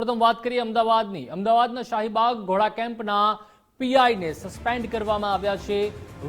પ્રથમ વાત કરીએ અમદાવાદની. અમદાવાદના શાહીબાગ ઘોડા કેમ્પના પીઆઈને સસ્પેન્ડ કરવામાં આવ્યા છે.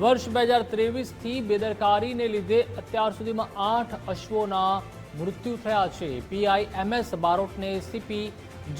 વર્ષ બે હજાર ત્રેવીસથી બેદરકારીને લીધે અત્યાર સુધીમાં આઠ અશ્વોના મૃત્યુ થયા છે. પીઆઈ એમ એસ બારોટને સીપી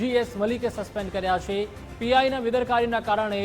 જીએસ મલિકે સસ્પેન્ડ કર્યા છે. પીઆઈના બેદરકારીના કારણે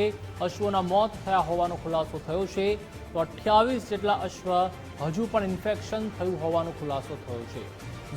અશ્વોના મોત થયા હોવાનો ખુલાસો થયો છે. તો અઠ્યાવીસ જેટલા અશ્વ હજુ પણ ઇન્ફેક્શન થયું હોવાનો ખુલાસો થયો છે.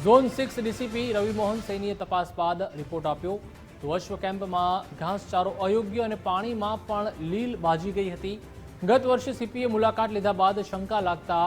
ઝોન સિક્સ ડીસીપી રવિમોહન સૈનીએ તપાસ બાદ રિપોર્ટ આપ્યો. તો અશ્વ કેમ્પમાં ઘાસચારો અયોગ્ય અને પાણીમાં પણ લીલ બાજી ગઈ હતી. ગત વર્ષે સીપીએ મુલાકાત લીધા બાદ શંકા લાગતા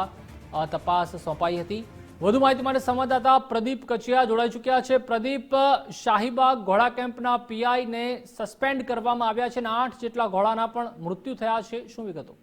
તપાસ સોંપાઈ હતી. વધુ માહિતી માટે સંવાદદાતા પ્રદીપ કચિયા જોડાઈ ચૂક્યા છે. પ્રદીપ, શાહીબાગ ઘોડા કેમ્પના પીઆઈને સસ્પેન્ડ કરવામાં આવ્યા છે અને આઠ જેટલા ઘોડાના પણ મૃત્યુ થયા છે. શું વિગતો?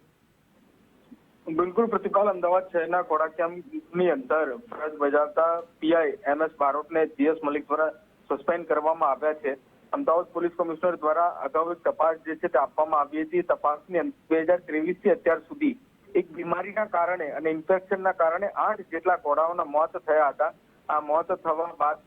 બિલકુલ પ્રતિપાલ, અમદાવાદ શહેરના ઘોડા કેમ્પની અંદર ફરજ બજાવતા પીઆઈ એમ એસ બારોટને જીએસ મલિક દ્વારા સસ્પેન્ડ કરવામાં આવ્યા છે. અમદાવાદ પોલીસ કમિશનર દ્વારા અગાઉ તપાસ જે છે તે આપવામાં આવી હતી. તપાસની બે હજાર ત્રેવીસથી અત્યાર સુધી એક બીમારીના કારણે અને ઇન્ફેક્શનના કારણે આઠ જેટલા ઘોડાઓના મોત થયા હતા. આ મોત થવા બાદ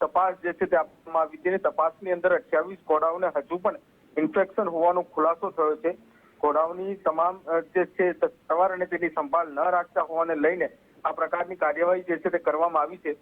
તપાસ જે છે તે આપવામાં આવી હતી અને તપાસની અંદર અઠ્યાવીસ ઘોડાઓને હજુ પણ ઇન્ફેક્શન હોવાનો ખુલાસો થયો છે. ઘોડાઓની તમામ જે છે સવાર અને તેની સંભાળ ન રાખતા હોવાને લઈને આ પ્રકારની કાર્યવાહી જે છે તે કરવામાં આવી છે.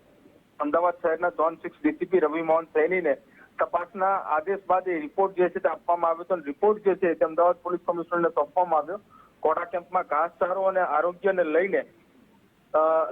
અમદાવાદ શહેરના zone six DCP Ravi Mohan સૈનીને તપાસના આદેશ બાદ એ રિપોર્ટ જે છે તે આપવામાં આવ્યો હતો રિપોર્ટ જે છે તે અમદાવાદ પોલીસ કમિશનરને સોંપવામાં આવ્યો. કોડા કેમ્પમાં ઘાસચારો અને આરોગ્યને લઈને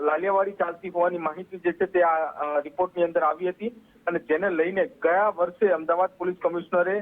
લાલિયાવાડી ચાલતી હોવાની માહિતી જે છે તે આ રિપોર્ટની અંદર આવી હતી અને જેને લઈને ગયા વર્ષે અમદાવાદ પોલીસ કમિશનરે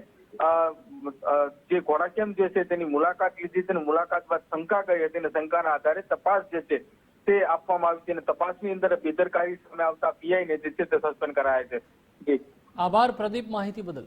જે ઘોડાકેમ જે છે તેની મુલાકાત લીધી હતી અને મુલાકાત બાદ શંકા ગઈ હતી અને શંકાના આધારે તપાસ જે છે તે આપવામાં આવી છે અને તપાસની અંદર બેદરકારી સામે આવતા પીઆઈને જે છે તે સસ્પેન્ડ કરાયા છે. આભાર. પ્રદીપ, માહિતી બદલ.